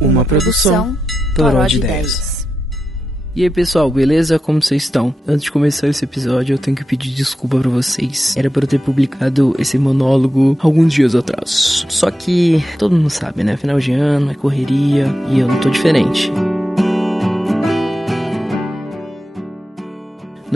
Uma produção Toró de Ideias. E aí pessoal, beleza? Como vocês estão? Antes de começar esse episódio, eu tenho que pedir desculpa para vocês. Era para eu ter publicado esse monólogo alguns dias atrás. Só que todo mundo sabe, né? Final de ano, é correria e eu não tô diferente.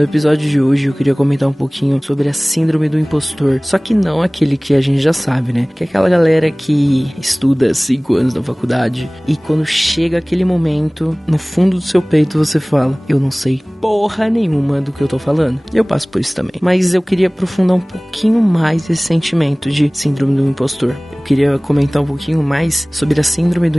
No episódio de hoje eu queria comentar um pouquinho sobre a síndrome do impostor, só que não aquele que a gente já sabe, né? Que é aquela galera que estuda cinco anos na faculdade e quando chega aquele momento, no fundo do seu peito você fala: Eu não sei porra nenhuma do que eu tô falando. Eu passo por isso também. Mas eu queria aprofundar um pouquinho mais esse sentimento de síndrome do impostor eu queria comentar um pouquinho mais sobre a síndrome do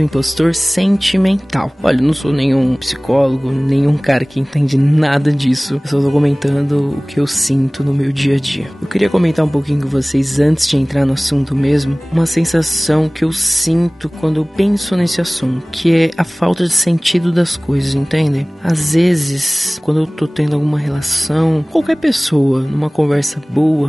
impostor sentimental. Olha, eu não sou nenhum psicólogo, nenhum cara que entende nada disso. Eu só tô comentando o que eu sinto no meu dia a dia. Eu queria comentar um pouquinho com vocês antes de entrar no assunto mesmo, uma sensação que eu sinto quando eu penso nesse assunto, que é a falta de sentido das coisas, entendem? Às vezes, quando eu tô tendo alguma relação, qualquer pessoa, numa conversa boa,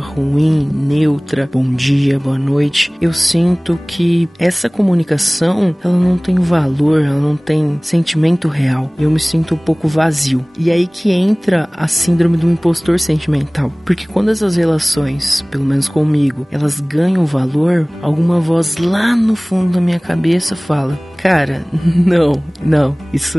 ruim, neutra, bom dia, boa noite, eu sinto que essa comunicação ela não tem valor, ela não tem sentimento real. Eu me sinto um pouco vazio. E aí que entra a síndrome do impostor sentimental. Porque quando essas relações, pelo menos comigo, elas ganham valor, alguma voz lá no fundo da minha cabeça fala: Cara, não, não, isso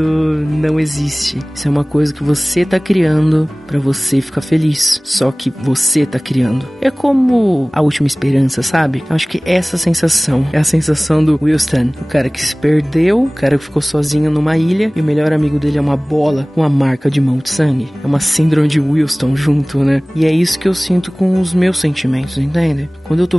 não existe. Isso é uma coisa que você tá criando para você ficar feliz. Só que você tá criando. É como a última esperança, sabe? Eu acho que essa sensação é a sensação do Wilston, o cara que se perdeu, o cara que ficou sozinho numa ilha e o melhor amigo dele é uma bola com a marca de mão de sangue. É uma síndrome de Wilston junto, né? E é isso que eu sinto com os meus sentimentos, entende? Quando eu tô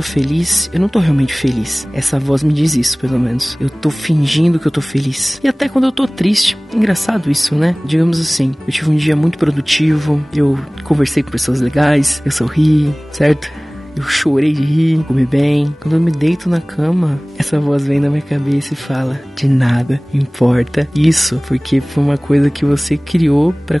feliz, eu não tô realmente feliz. Essa voz me diz isso, pelo menos. Eu tô fingindo que eu tô feliz. E até quando eu tô triste. Engraçado isso, né? Digamos assim, eu tive um dia muito produtivo, eu conversei com pessoas legais, eu sorri, certo? Eu chorei de rir, comi bem. Quando eu me deito na cama, essa voz vem na minha cabeça e fala: De nada importa isso, porque foi uma coisa que você criou para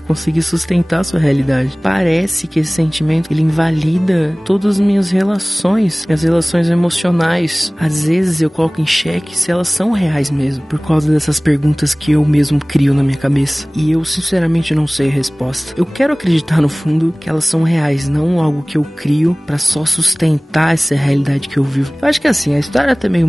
conseguir sustentar a sua realidade. Parece que esse sentimento ele invalida todas as minhas relações, minhas relações emocionais. Às vezes eu coloco em xeque se elas são reais mesmo, por causa dessas perguntas que eu mesmo crio na minha cabeça. E eu sinceramente não sei a resposta. Eu quero acreditar no fundo que elas são reais, não algo que eu crio para só sustentar sustentar essa realidade que eu vivo. Eu acho que assim, a história tá meio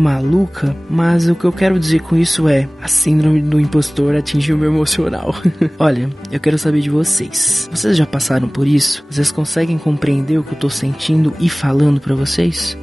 maluca, mas o que eu quero dizer com isso é: a síndrome do impostor atingiu meu emocional. Olha, eu quero saber de vocês. Vocês já passaram por isso? Vocês conseguem compreender o que eu tô sentindo e falando para vocês?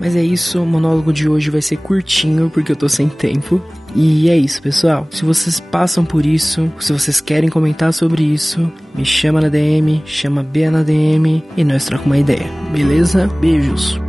Mas é isso, o monólogo de hoje vai ser curtinho porque eu tô sem tempo. E é isso, pessoal. Se vocês passam por isso, se vocês querem comentar sobre isso, me chama na DM, chama Bia na DM e nós trocamos uma ideia. Beleza? Beijos.